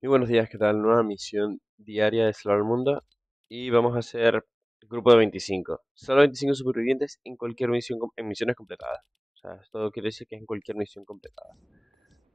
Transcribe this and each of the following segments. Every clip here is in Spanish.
Muy buenos días, ¿qué tal? Nueva misión diaria de Salvar el Mundo y vamos a hacer grupo de 25. Solo 25 supervivientes en cualquier misión, en misiones completadas. O sea, esto quiere decir que es en cualquier misión completada.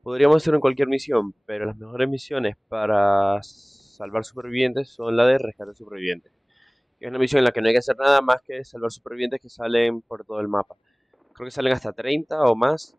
Podríamos hacerlo en cualquier misión, pero las mejores misiones para salvar supervivientes son la de rescate supervivientes. Es una misión en la que no hay que hacer nada más que salvar supervivientes que salen por todo el mapa. Creo que salen hasta 30 o más,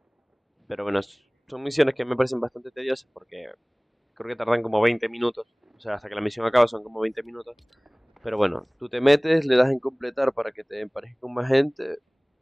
pero bueno, son misiones que me parecen bastante tediosas porque creo que tardan como 20 minutos. O sea, hasta que la misión acaba son como 20 minutos. Pero bueno, tú te metes, le das en completar para que te emparejes con más gente.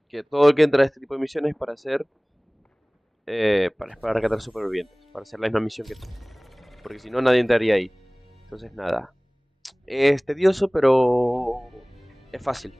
Que todo el que entra a este tipo de misiones es para hacer. Eh, para, para rescatar supervivientes. Para hacer la misma misión que tú. Porque si no, nadie entraría ahí. Entonces, nada. Es tedioso, pero. Es fácil.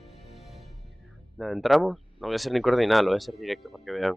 Nada, entramos. No voy a hacer ni coordinar, lo voy a hacer directo para que vean.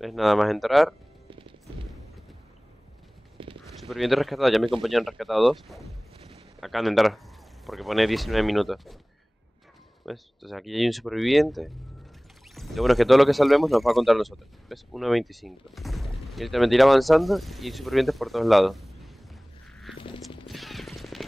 Es nada más entrar. Superviviente rescatado, ya mi compañero han rescatado dos. Acaban de entrar, porque pone 19 minutos. ¿Ves? Entonces aquí hay un superviviente. Lo bueno es que todo lo que salvemos nos va a contar nosotros. ¿Ves? 1.25. Y también irá avanzando y supervivientes por todos lados.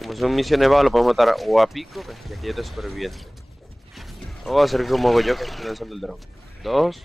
Como son misiones bajas, lo podemos matar o a pico, ¿ves? y aquí hay otro superviviente. O hacer como hago yo, que estoy lanzando el drone. Dos.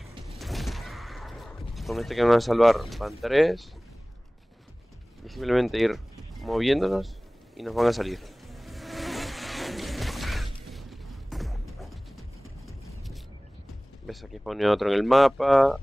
Con este que me va a salvar van tres. Y simplemente ir moviéndonos y nos van a salir. ¿Ves? Aquí pone otro en el mapa.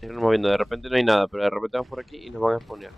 Ir moviendo. De repente no hay nada, pero de repente vamos por aquí y nos van a exponer.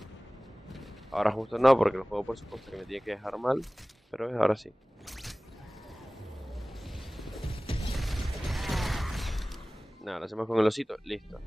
Ahora justo no, porque el juego por supuesto que me tiene que dejar mal. Pero es ahora sí. Nada, lo hacemos con el osito. Listo.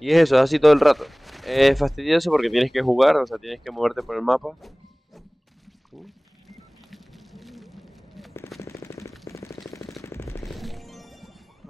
Y es eso, es así todo el rato. Es fastidioso porque tienes que jugar, o sea, tienes que moverte por el mapa.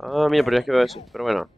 Ah, mira, pero es que veo eso. Pero bueno,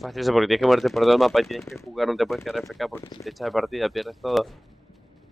fastidioso porque tienes que moverte por todo el mapa y tienes que jugar, no te puedes quedar FK porque si te echas de partida pierdes todo.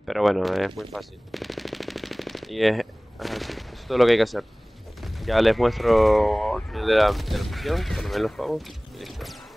Pero bueno, es muy fácil. Y es, así, eso es todo lo que hay que hacer. Ya les muestro el de la, misión, cuando los pavos. Listo.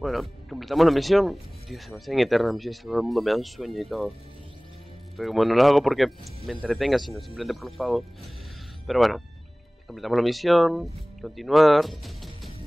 Bueno, completamos la misión. Dios, se me hacen eternas misiones todo el mundo, me dan sueño y todo. Pero como no lo hago porque me entretenga, sino simplemente por los pagos. Pero bueno, completamos la misión, continuar,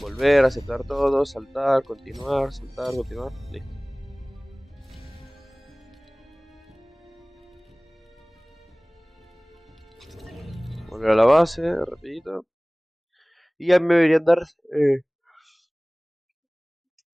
volver, aceptar todo, saltar, continuar, saltar, continuar, listo. Volver a la base, rapidito. Y ya me deberían dar eh,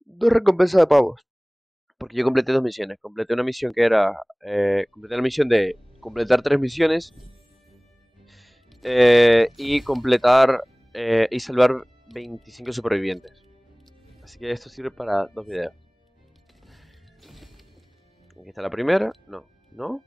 dos recompensas de pavos. Porque yo completé dos misiones. Completé una misión que era... Eh, completé la misión de completar tres misiones. Eh, y completar... Eh, y salvar 25 supervivientes. Así que esto sirve para dos videos. Aquí está la primera. No. ¿No?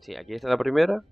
Sí, aquí está la primera.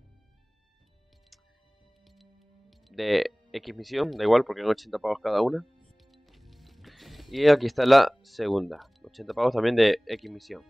De X misión. Da igual porque son 80 pavos cada una. Y aquí está la segunda. 80 pavos también de X misión.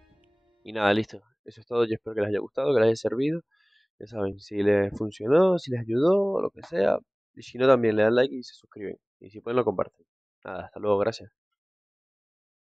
Y nada, listo. Eso es todo. Yo espero que les haya gustado, que les haya servido. Ya saben, si les funcionó, si les ayudó, lo que sea. Y si no, también le dan like y se suscriben. Y si pueden, lo comparten. Nada, hasta luego. Gracias.